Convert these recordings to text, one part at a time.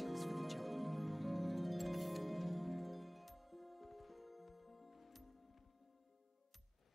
for the job.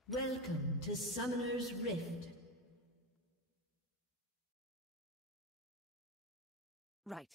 Welcome to Summoner's Rift. Right.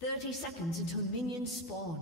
Thirty seconds until minions spawn.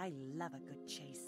I love a good chase.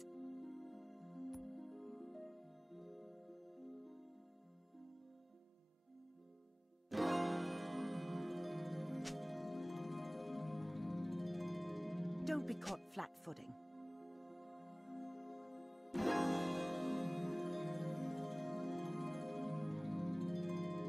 Don't be caught flat-footing.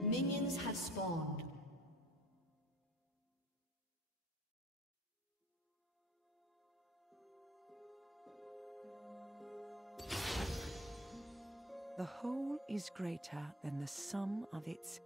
Minions have spawned. Is greater than the sum of its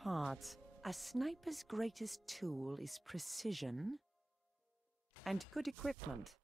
parts. A sniper's greatest tool is precision and good equipment.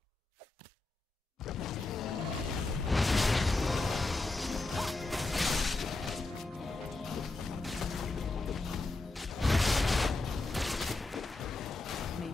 Me?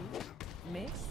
Miss?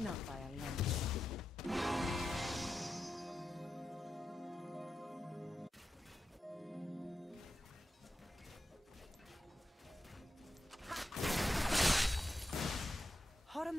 Not by a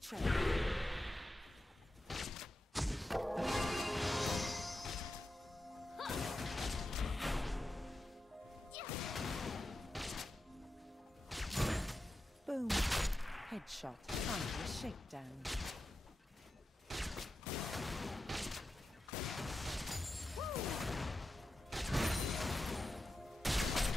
the trail.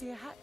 Want to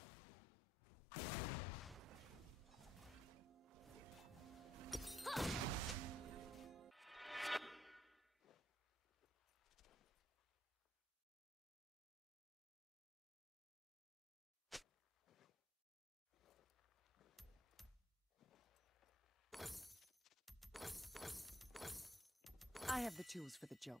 I have the tools for the job.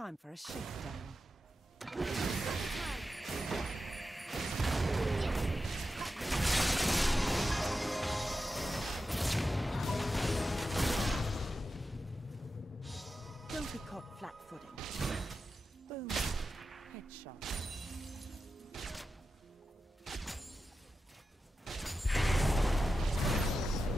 Time for a shakedown.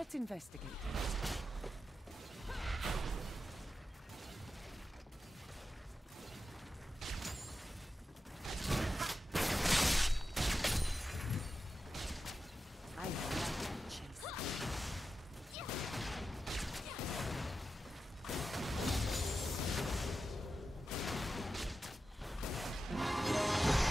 Let's investigate.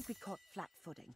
Don't be caught flat-footing.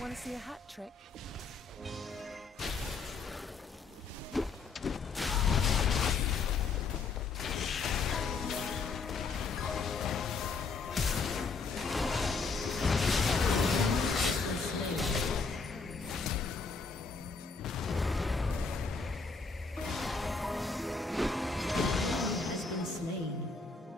Want to see a hat trick?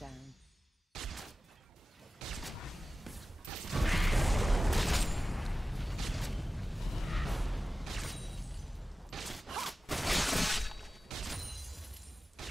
Shakedown.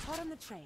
Hot on the trail.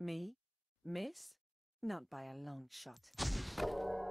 Me? Miss? Not by a long shot.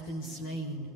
Has been slain.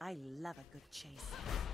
I love a good chase.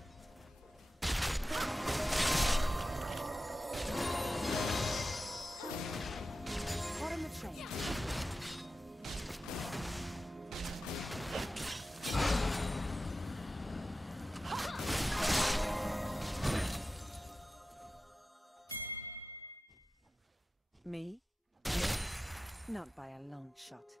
Not by a long shot.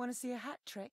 Want to see a hat trick?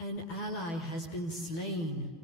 An ally has been slain.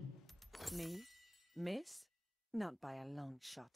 Me? Miss? Not by a long shot.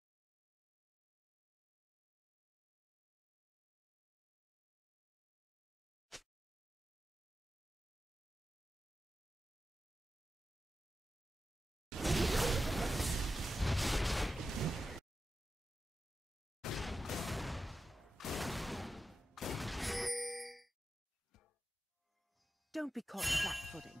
Don't be caught flat-footing.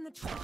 On the track.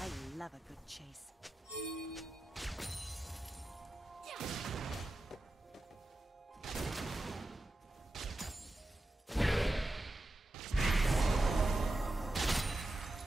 I love a good chase.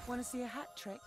Want to see a hat trick?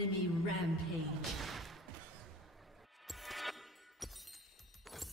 Enemy rampage.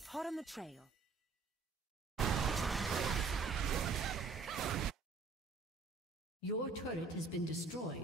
Hot on the trail. Your turret has been destroyed.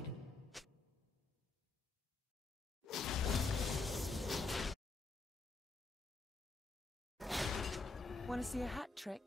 Want to see a hat trick?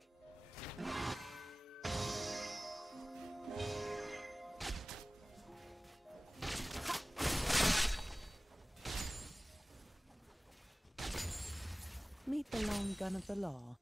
Gun of the law.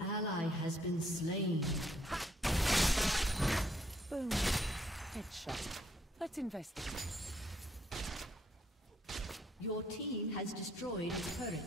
Ally has been slain. Boom. Headshot. Let's investigate. Your team has destroyed a turret.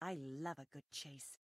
I love a good chase.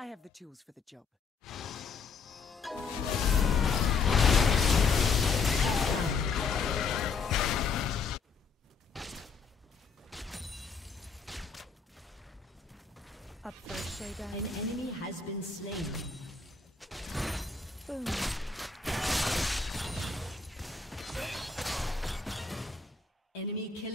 I have the tools for the job. Up first, An enemy has been slain.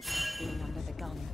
pleasant being under the gun.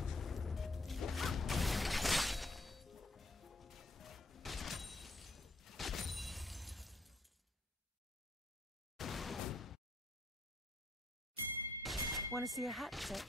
Want to see a hatchet?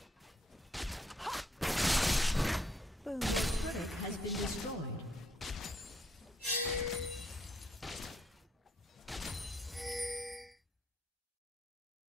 Boom. The has been destroyed.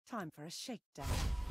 Time for a shakedown.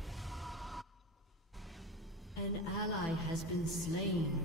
An ally has been slain.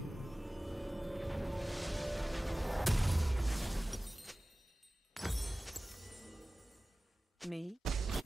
Me?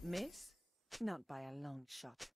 Miss? Not by a long shot.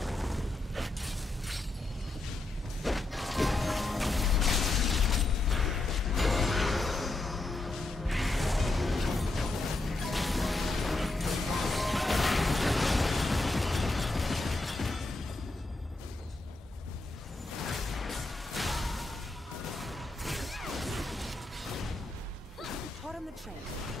Hot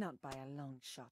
Not by a long shot.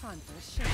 Time for a shake.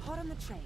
Hot on the train.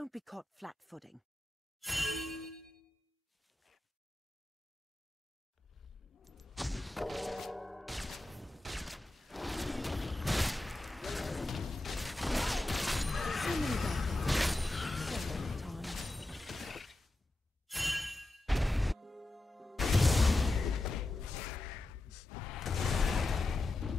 Don't be caught flat-footing.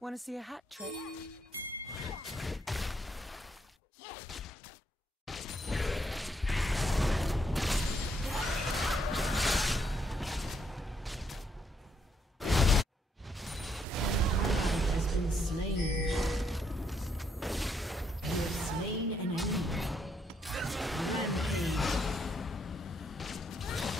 Want to see a hat trick?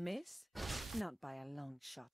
Miss? Not by a long shot.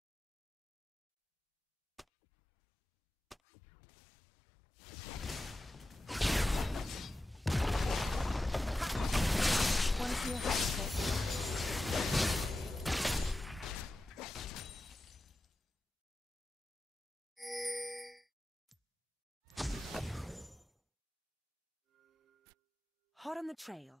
Hot on the trail.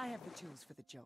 I have the tools for the job.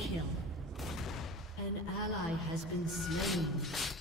Kill. An ally has been slain.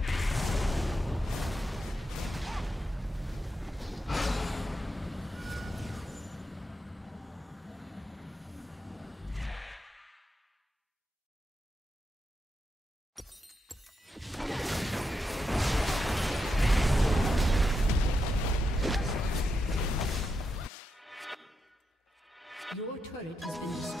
Turret has been destroyed.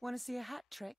Want to see a hat trick?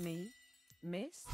Me? Miss?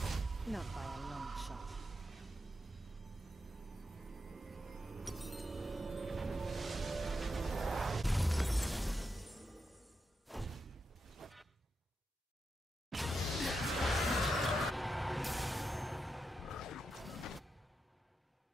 Not by a long shot.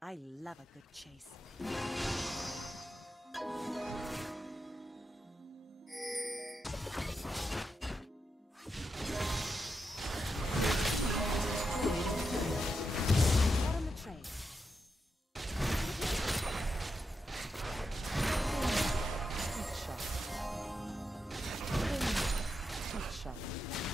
I love a good chase.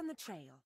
on the trail.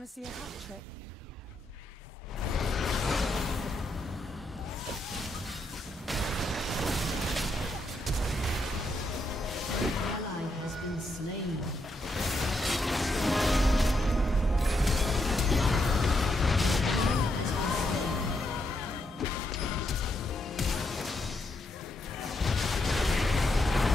want to see a hat trick?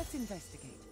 Let's investigate.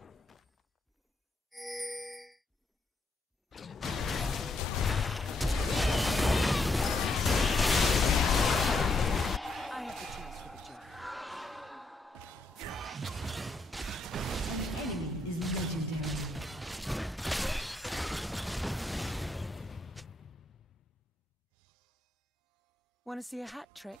Want to see a hat trick?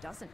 doesn't.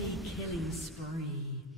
Killing spree.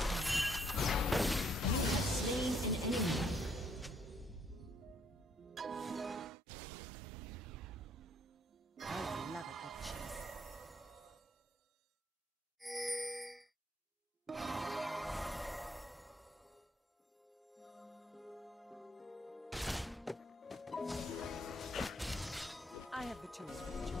I have the tools for the job.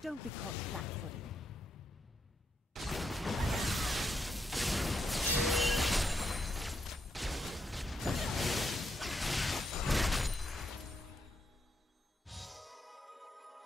Don't be caught flat.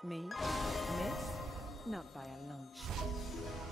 Me? Miss? Not by a long shot.